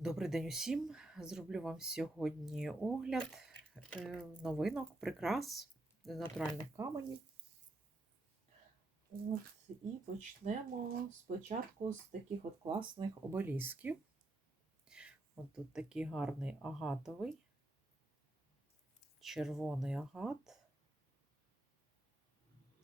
Добрий день усім. Зроблю вам сьогодні огляд е, новинок, прикрас з натуральних каменів. От, і почнемо спочатку з таких от класних обелісків. От тут такий гарний агатовий, червоний агат.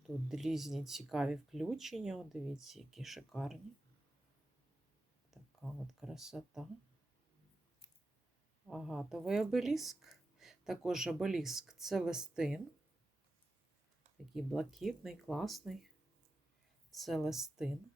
Тут різні цікаві включення. Дивіться, які шикарні. Така от красота. Агатовий обеліск. Також обеліск Целестин. Такий блакитний, класний. Целестин.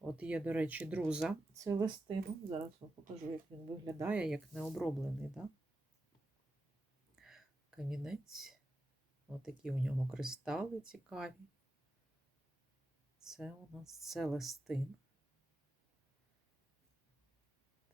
От є, до речі, друза Целестину. Зараз вам покажу, як він виглядає, як необроблений, да? Камінець. Отакі у нього кристали цікаві. Це у нас Целестин.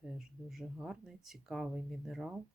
Теж дуже гарний, цікавий мінерал.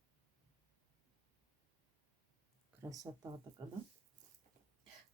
Красота така, да?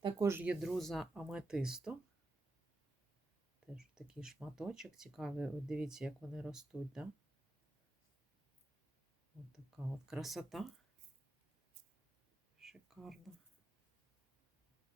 Також є друза аметисто. Теж такий шматочок цікавий. От дивіться, як вони ростуть, да? Ось така от красота. Шикарно.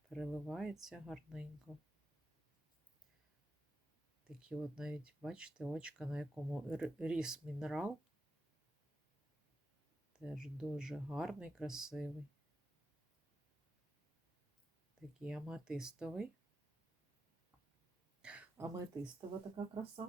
Переливається гарненько. Такі от навіть, бачите, очка, на якому ріс мінерал. Теж дуже гарний, красивий. Такий аметистовий. Аметистова така краса.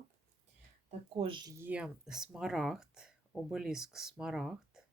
Також є смарагд, обеліск смарагд.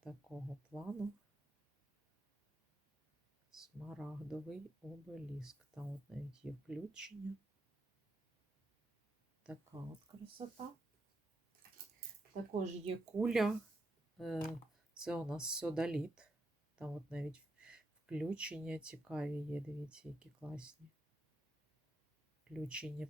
Такого плану смарагдовий обеліск. Там от навіть є включення. Така от красота. Також є куля, е, це у нас содаліт. Там от навіть включення цікаві є, дивіться, які класні. Включення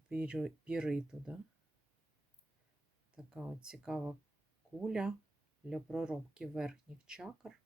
піриту, да? Така от цікава куля для проробки верхніх чакр.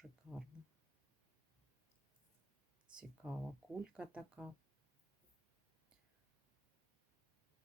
Шикарно. Цікава кулька така.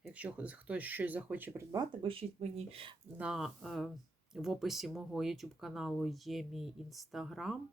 Якщо хтось щось захоче придбати, пишіть мені на, е, в описі мого YouTube каналу є мій інстаграм.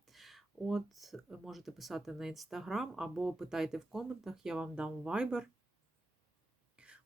От, можете писати на інстаграм або питайте в коментах, я вам дам Viber.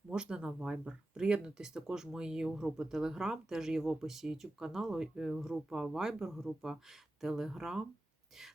Можна на Viber. Приєднуйтесь також в мої групи Telegram, теж є в описі YouTube каналу, е, група Viber, група Telegram.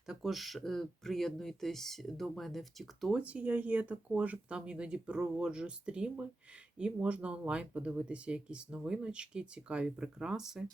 Також е, приєднуйтесь до мене в Тіктоці, я є також, там іноді проводжу стріми, і можна онлайн подивитися якісь новиночки, цікаві прикраси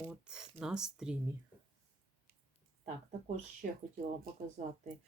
от, на стрімі. Так, також ще хотіла вам показати,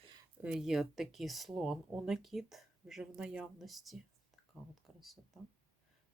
е, є такий слон у накид вже в наявності. Така от красота.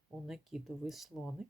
У накидовий слоник.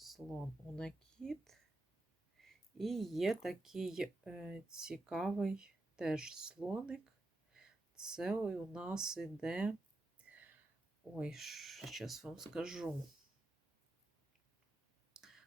Слон у накид. І є такий е, цікавий теж слоник. Це у нас іде. Ой, зараз вам скажу.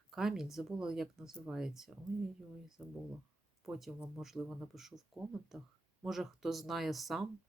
Камінь, забула, як називається. Ой-ой-ой, забула. Потім вам, можливо, напишу в коментах. Може, хто знає сам,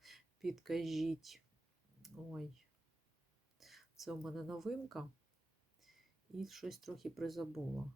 підкажіть. Ой, це у мене новинка. І щось трохи призабула.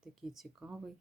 Такий цікавий,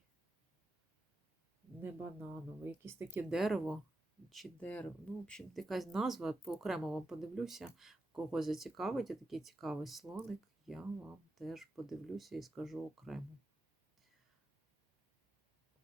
не банановий, якесь таке дерево чи дерево. Ну, в общем, якась назва, поокремо вам подивлюся, кого зацікавить, а такий цікавий слоник, я вам теж подивлюся і скажу окремо.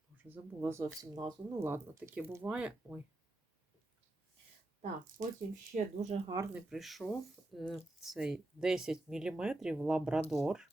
Боже, забула зовсім назву. Ну, ладно, таке буває. Ой. Так, потім ще дуже гарний прийшов е, цей 10 мм лабрадор.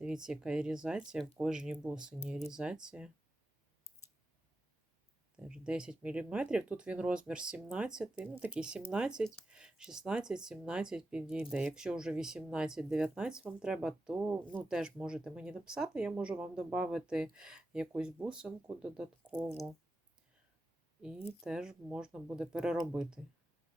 Дивіться, яка ірізація в кожній бусині ірізація. Теж 10 мм. Тут він розмір 17, ну такий 17, 16, 17 підійде. Якщо вже 18-19 вам треба, то ну, теж можете мені написати, я можу вам додати якусь бусинку додатково. І теж можна буде переробити.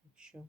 Якщо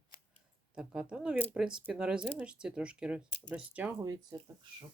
така, то ну він, в принципі, на резиночці трошки розтягується, так що.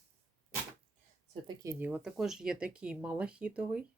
Це таке діло. Також є такий малахітовий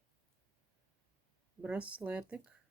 браслетик.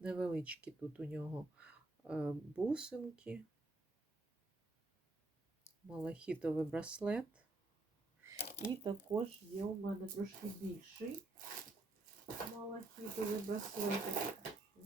Невеличкі тут у нього е, бусинки. Малахітовий браслет. І також є у мене трошки більший малахітовий браслетик.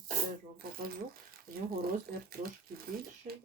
Теж вам покажу. У нього розмір трошки більший.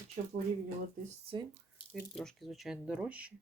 Якщо порівнювати з цим, він трошки, звичайно, дорожчий.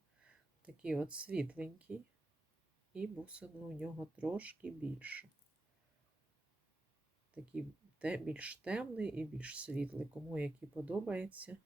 Такий от світленький. І бусини у нього трошки більше. Такий те, більш темний і більш світлий. Кому який подобається.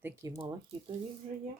Такі малахітові вже є.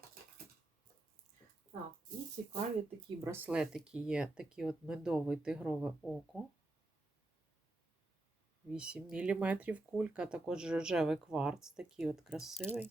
Так, і цікаві такі браслетики є. Такий от медовий тигрове око. 8 мм кулька, також рожевий кварц, такий от красивий,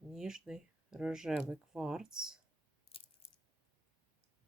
ніжний рожевий кварц.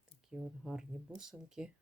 Такі от гарні бусинки.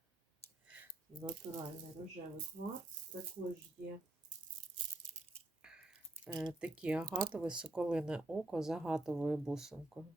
Натуральний рожевий кварц. Також є е, такі агатове соколине око з агатовою бусинкою.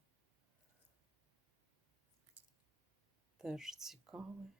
Теж цікавий.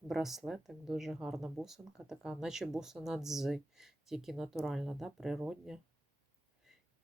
Браслетик, дуже гарна бусинка, така, наче бусина дзи, тільки натуральна, да, природня.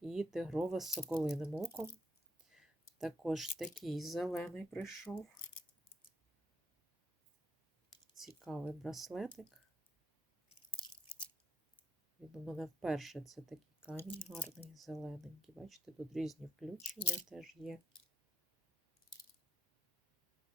І тигрове з соколиним оком. Також такий зелений прийшов. Цікавий браслетик. Він у мене вперше це такий камінь гарний, зелененький. Бачите, тут різні включення теж є.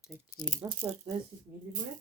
Такий браслет 10 мм.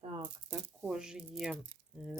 Так, також є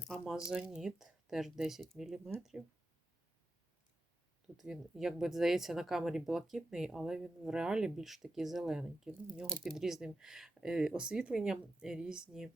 Амазоніт, теж 10 мм. Тут він, якби здається, на камері блакитний, але він в реалі більш такий зелененький. Ну, в нього під різним е, освітленням різні,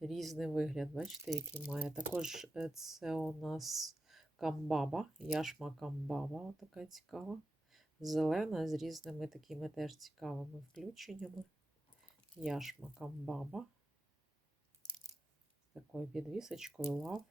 різний вигляд. Бачите, який має. Також е, це у нас камбаба, яшма камбаба, така цікава. Зелена з різними такими теж цікавими включеннями. Яшма камбаба. З такою підвісочкою лав.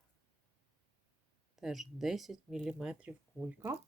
Теж 10 мм кулька.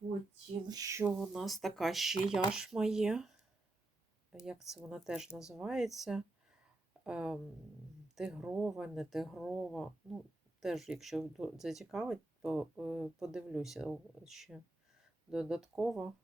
Потім, що у нас така ще яшма є? Як це вона теж називається? Ем, тигрова, не тигрова. Ну, теж, якщо зацікавить, то е, подивлюся ще додатково.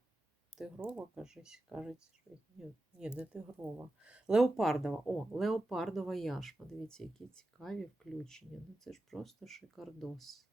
Тигрова, кажись, кажуть, що ні, ні, не тигрова. Леопардова. О, леопардова яшма. Дивіться, які цікаві включення. Ну це ж просто шикардос.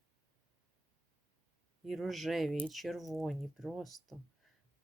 І рожеві, і червоні. Просто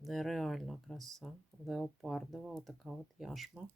нереальна краса. Леопардова, отака от яшма.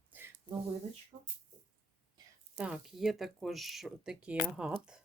Новиночка. Так, є також такий агат.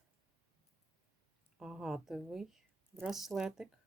Агатовий браслетик.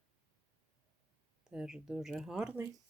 Теж дуже гарний.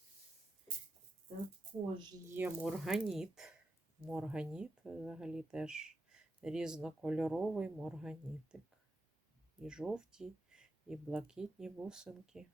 Також є морганіт. Морганіт взагалі теж різнокольоровий морганітик. І жовті, і блакитні бусинки.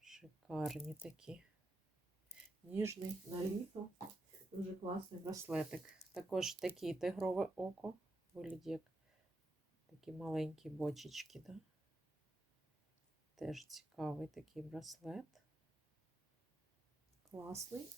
Шикарні такі. Ніжний на літо. Дуже класний браслетик. Також такий тигрове око. Вигляді як такі маленькі бочечки. Да? Теж цікавий такий браслет. Класний.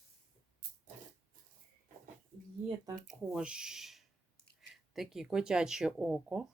Є також таке котяче око,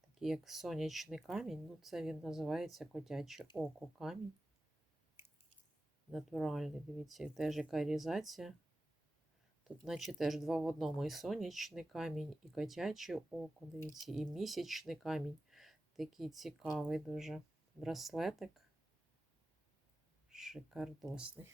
такий як сонячний камінь. Ну, це він називається котяче око камінь. Натуральний, дивіться, теж яка різація. Тут, наче теж два в одному. І сонячний камінь, і котяче око, дивіться, і місячний камінь. Такий цікавий дуже браслетик. Шикардосний.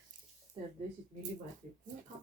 Теж 10 мм кулька.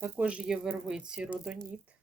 Також є вервиці родоніт.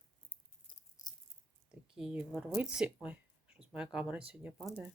Такі вервиці. Ой, щось моя камера сьогодні падає.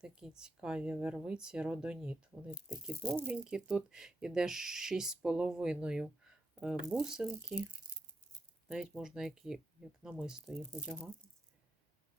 Такі цікаві вервиці родоніт. Вони такі довгенькі. Тут іде 6,5 е, бусинки. Навіть можна як, як намисто їх одягати.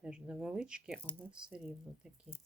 Теж невеличкі, але все рівно такі.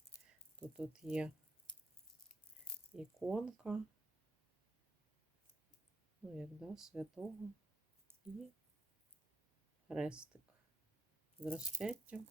Тут тут є іконка, ну, як да, святого і хрестик. з розп'яттям.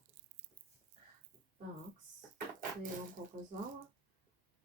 Так, це я вам показала.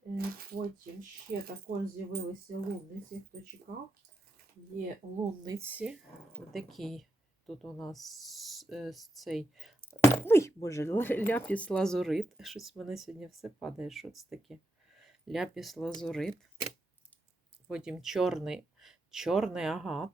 Е, Потім ще також з'явилися лунниці, хто чекав. Є лунниці. Такий тут у нас е, цей. Ой, боже, ляпіс лазурит. Щось в мене сьогодні все падає. Що це таке? Ляпіс лазурит. Потім чорний, чорний агат.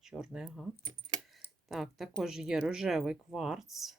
Чорний агат. Так, також є рожевий кварц.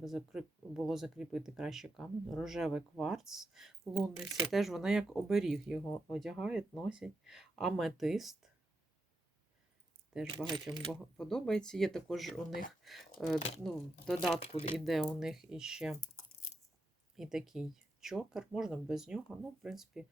Треба було закріпити краще камінь. Рожевий кварц лунниця. Теж вона як оберіг його одягають, носять. Аметист. Теж багатьом подобається. Є також у них, е, ну, в додатку йде у них іще і такий чокер. Можна без нього. Ну, в принципі,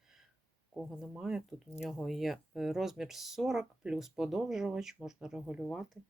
кого немає. Тут у нього є е, розмір 40 плюс подовжувач, можна регулювати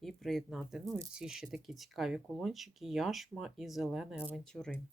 і приєднати. Ну, і ці ще такі цікаві кулончики, яшма і зелений авантюрин.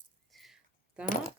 Так,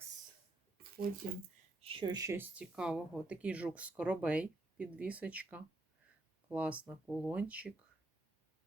потім що щось цікавого. Такий жук скоробей, підвісочка. Класна кулончик.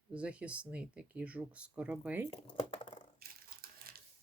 Захисний такий жук скоробей.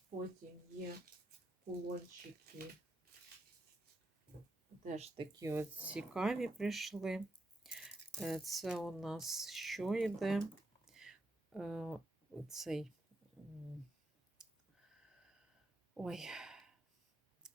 Потім є кулончики. Теж такі от цікаві прийшли. Е, Це у нас що йде? Е, Цей. Ой,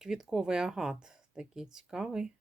квітковий агат такий цікавий.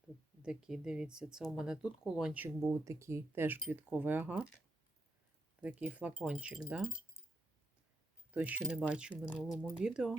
Тут такий, дивіться, це у мене тут кулончик був такий, теж квітковий агат. Такий флакончик, да? Хто ще не бачив в минулому відео.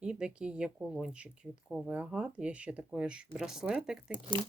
І такий є кулончик, квітковий агат. Є ще такий ж браслетик такий.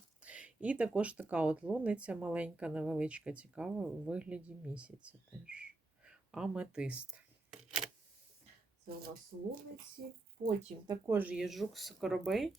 І також така от луниця маленька, невеличка, цікава, у вигляді місяця теж. Аметист. Це у нас луниці. Потім також є жук скоробей.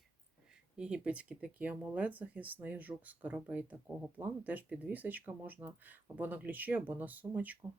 Єгипетський такий амулет захисний, жук скоробей такого плану. Теж підвісочка можна або на ключі, або на сумочку.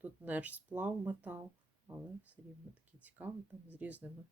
Тут неж сплав метал, але все рівно такий цікавий, там з різними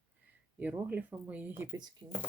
іерогліфами єгипетськими.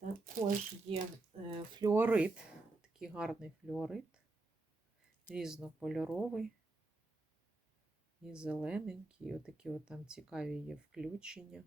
Також є е, флюорит, такий гарний флюорит, різнокольоровий і зелененький. Отакі от там цікаві є включення.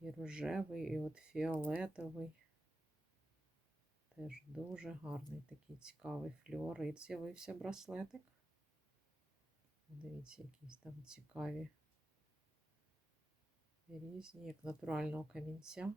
І рожевий, і от фіолетовий. Теж дуже гарний такий цікавий флюорит. З'явився браслетик. Дивіться, якісь там цікаві різні, як натурального камінця.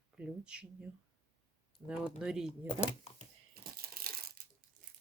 Включення. Неоднорідні, так?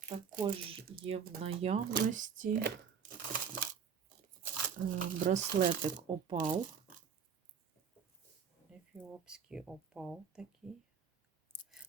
Також є в наявності е, браслетик опал. Ефіопський опал такий.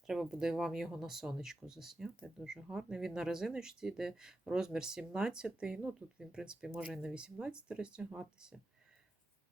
Треба буде вам його на сонечку засняти. Дуже гарний. Він на резиночці йде розмір 17. Ну, тут він, в принципі, може і на 18 розтягатися.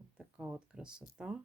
Ось така от красота.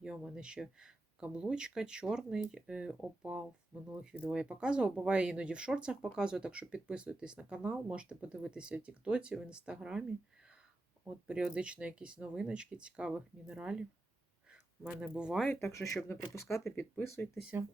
Є у мене ще каблучка, чорний е, опал. В минулих відео я показувала. Буває іноді в шорцах показую, так що підписуйтесь на канал, можете подивитися в Тіктоці, в Інстаграмі. От періодично якісь новиночки цікавих мінералів. У мене бувають, так що, щоб не пропускати, підписуйтеся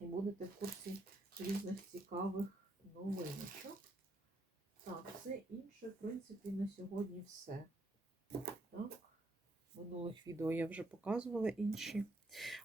і будете в курсі різних цікавих новиночок. Так, все інше, в принципі, на сьогодні все. Так, минулих відео я вже показувала інші.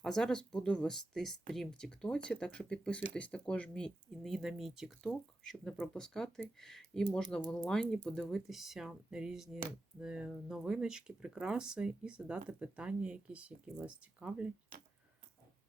А зараз буду вести стрім в Тіктоці, так що підписуйтесь також мій, і на мій Тікток, щоб не пропускати. І можна в онлайні подивитися різні е, новиночки, прикраси і задати питання, якісь, які вас цікавлять.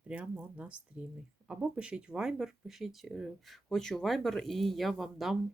Прямо на стрімі. Або пишіть Viber, пишіть е, хочу Viber, і я вам дам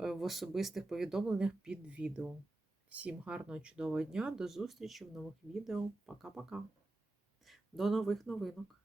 е, в особистих повідомленнях під відео. Всім гарного, чудового дня, до зустрічі в нових відео. Пока-пока. До нових новинок.